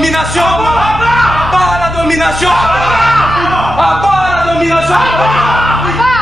domination. À la domination. À bas la domination.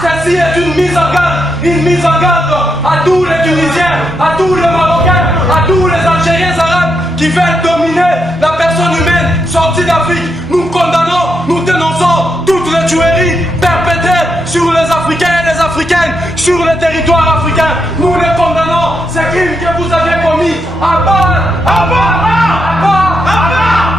Celle-ci est une mise en garde, une mise en garde à tous les Tunisiens, à tous les Marocains, à tous les Algériens arabes qui veulent dominer la personne humaine sortie d'Afrique. Nous condamnons, nous dénonçons toutes les tueries perpétrées sur les Africains et les Africaines, sur les territoires africains. Nous les condamnons, ces crimes que vous avez commis à bas, à bas, à bas,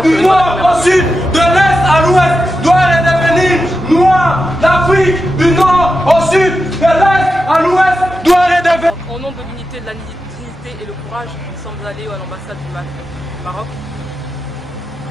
du nord au sud, de l'est à l'ouest, doit redevenir noire. L'Afrique du nord au sud, de l'est à l'ouest, doit redevenir. Au nom de l'unité, de la dignité et le courage, nous sommes allés à l'ambassade du Maroc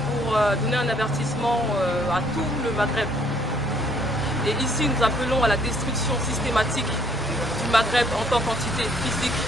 pour euh, donner un avertissement euh, à tout le Maghreb. Et ici, nous appelons à la destruction systématique du Maghreb en tant qu'entité physique,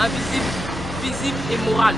invisible, visible et morale.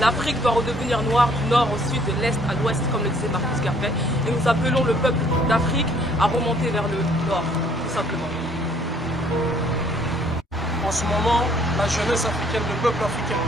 L'Afrique doit redevenir noire du nord au sud, de l'est à l'ouest, comme le disait Marcus Garvey. Et nous appelons le peuple d'Afrique à remonter vers le nord, tout simplement. En ce moment, la jeunesse africaine, le peuple africain,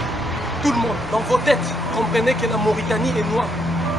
tout le monde, dans vos têtes, comprenez que la Mauritanie est noire,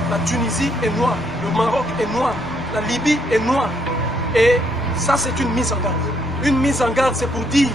la Tunisie est noire, le Maroc est noir, la Libye est noire. Et ça, c'est une mise en garde. Une mise en garde, c'est pour dire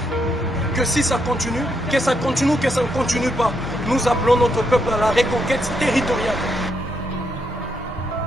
que si ça continue, que ça continue, que ça ne continue pas, nous appelons notre peuple à la reconquête territoriale.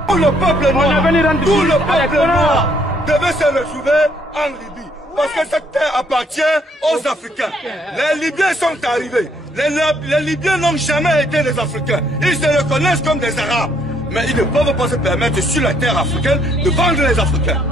Tout le peuple noir, tout le peuple noir devait se retrouver en Libye. Parce que cette terre appartient aux Africains. Les Libyens sont arrivés. Les, les Libyens n'ont jamais été des Africains. Ils se reconnaissent comme des Arabes. Mais ils ne peuvent pas se permettre sur la terre africaine de vendre les Africains.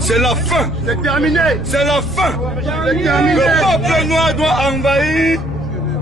C'est la fin. C'est terminé. C'est la fin. Terminé. Le peuple noir doit envahir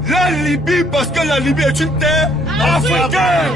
la Libye parce que la Libye est une terre africaine.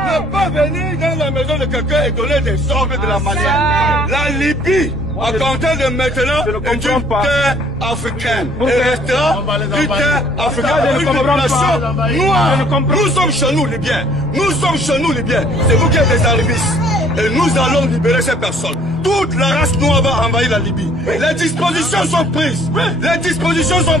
Ne pas venir dans la maison de quelqu'un et donner des ordres de la manière. La Libye, à compter de maintenant, est une terre africaine. Et restera une terre africaine. Une population noire. Nous sommes chez nous, Libyens. Nous sommes chez nous, Libyens. C'est vous qui êtes des arrivistes. Et nous allons libérer ces personnes. Toute la race noire va envahir la Libye. Les dispositions sont prises. Les dispositions sont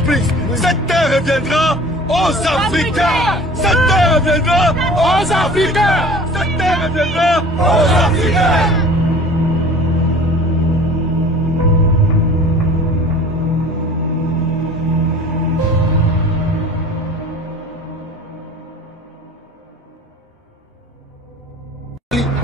prises. Cette terre reviendra aux Africains. Cette terre reviendra aux Africains. Cette terre reviendra aux Africains.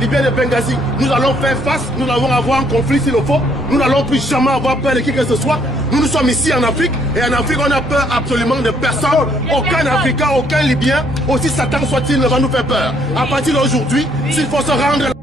Libyen de Benghazi, nous allons faire face, nous allons avoir un conflit s'il le faut, nous n'allons plus jamais avoir peur de qui que ce soit. Nous nous sommes ici en Afrique. Et en Afrique on a peur absolument de personne, aucun Africain, aucun Libyen, aussi Satan soit-il ne va nous faire peur. À partir d'aujourd'hui, s'il faut se rendre...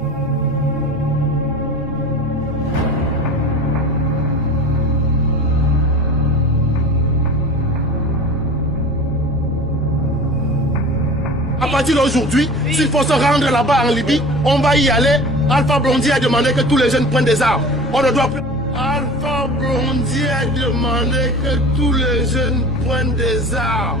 À partir d'aujourd'hui, s'il faut se rendre là-bas en Libye, on va y aller. Alpha Blondy a demandé que tous les jeunes prennent des armes. On ne doit plus... Alpha Blondy a demandé que tous les jeunes prennent des armes.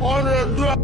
On ne doit...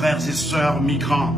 frères et sœurs migrants,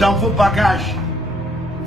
dans vos bagages,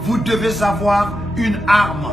vous devez avoir une arme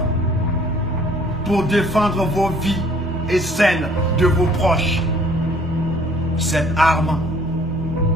pour défendre vos vies et celles de vos proches. Cette arme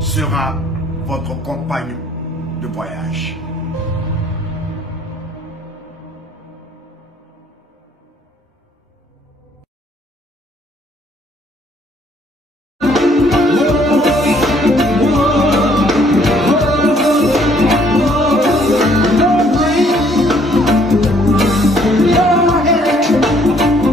sera votre compagnon de voyage.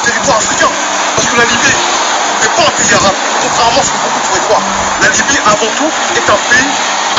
Territoires africains. Parce que la Libye n'est pas un pays arabe, contrairement à ce que beaucoup pourraient croire. La Libye, avant tout, est un pays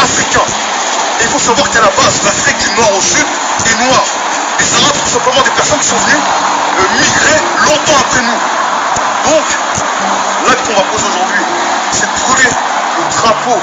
africain. Et il faut savoir qu'à la base, l'Afrique du Nord au Sud est noire. ça sera tout simplement des personnes qui sont venues euh, migrer longtemps après nous. Donc, l'acte qu'on va poser aujourd'hui, c'est de brûler le drapeau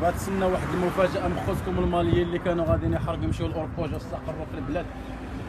تسنى واحد المفاجأة من خوتكم الماليين اللي كانوا غاديين يحرقوا يمشيو لاوروبا وجاو استقروا في البلاد.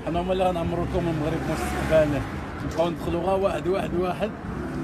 حنا هما اللي غنعمروا لكم المغرب مستقبلا نبقاو ندخلوا غا واحد واحد واحد.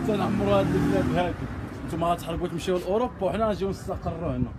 تنعمروا هاد البلاد هادي. نتوما غتحرقوا تمشيو لأوروبا وحنا غنجيو نستقروا هنا.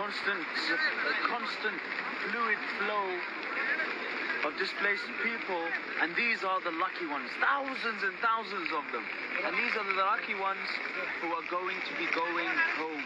Constant, a constant fluid flow. Of displaced people, and these are the lucky ones, thousands and thousands of them. And these are the lucky ones who are going to be going home.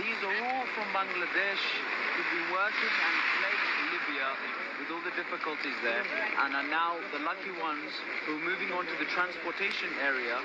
These are all from Bangladesh who've been working and fled Libya with all the difficulties there, and are now the lucky ones who are moving on to the transportation area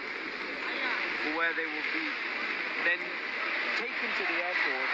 where they will be then taken to the airport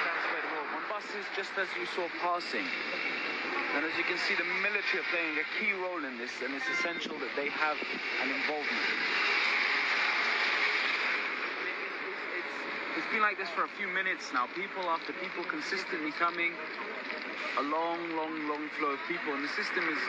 transferred on buses just as you saw passing. And as you can see, the military are playing a key role in this, and it's essential that they have an involvement. It's, been like this for a few minutes now. People after people consistently coming, a long, long, long flow of people, and the system is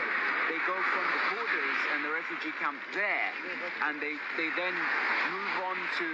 they go from the borders and the refugee camp there, and they, they then move on to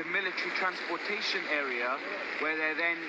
the military transportation area where they're then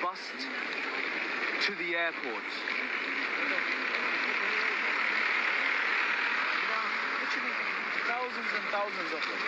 bussed to the airport. Thousands and thousands of them.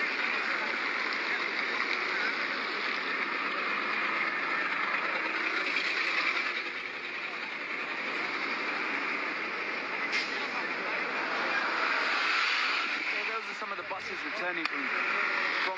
Those are some of the buses returning from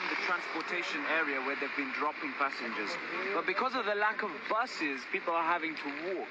the transportation area where they've been dropping passengers. But because of the lack of buses, people are having to walk.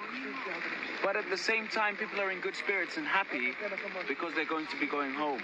But at the same time, people are in good spirits and happy because they're going to be going home.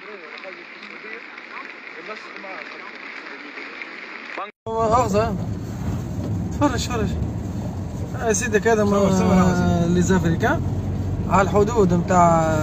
مؤاخذة تفرج تفرج آه، سيدك هذا من ليزافريكان على الحدود نتاع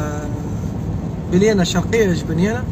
بليانة الشرقية اش بنيانة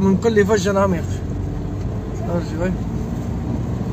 من كل فج عميق تفرج وين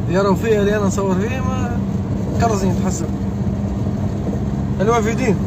يروا فيها اللي انا نصور فيه ما كرزين تحسب الوافدين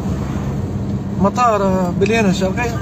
مطار بليانة الشرقية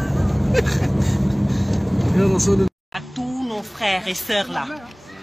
يا رسول الله à tous nos frères et sœurs là,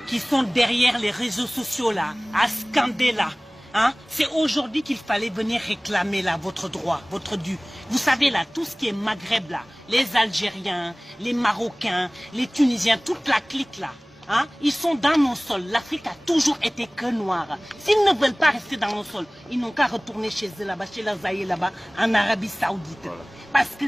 qui sont derrière les réseaux sociaux là, à scander là. Hein? C'est aujourd'hui qu'il fallait venir réclamer là votre droit, votre dû. Vous savez là, tout ce qui est Maghreb là, les Algériens, les Marocains, les Tunisiens, toute la clique là. Hein? Ils sont dans nos sols. L'Afrique a toujours été que noire. S'ils ne veulent pas rester dans nos sols, ils n'ont qu'à retourner chez eux là-bas, chez leurs aïeux là-bas, en Arabie Saoudite. Parce que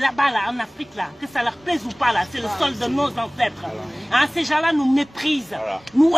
là-bas, là, en Afrique, là, que ça leur plaise ou pas, là, c'est le sol de nos ancêtres. Hein, ces gens-là nous méprisent, nous.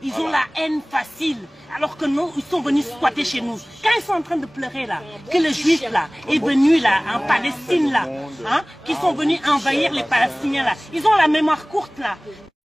Ils ont la haine facile, alors que nous, ils sont venus squatter chez nous. Quand ils sont en train de pleurer là, que les Juifs là est venu là, en Palestine là, hein, qui sont venus envahir les Palestiniens là, ils ont la mémoire courte là.